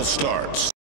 battle starts.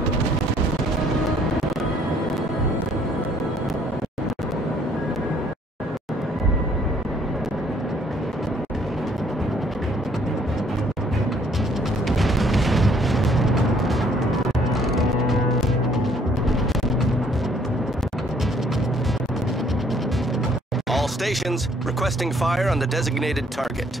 Stations requesting fire on the designated target.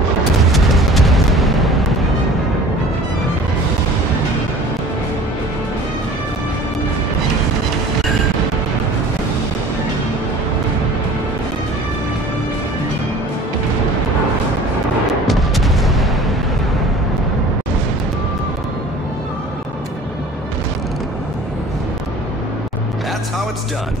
It's done.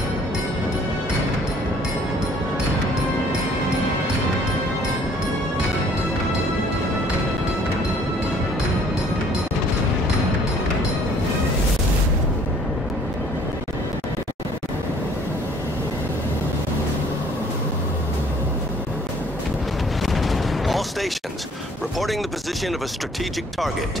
All stations reporting the position of a strategic target.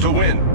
To win.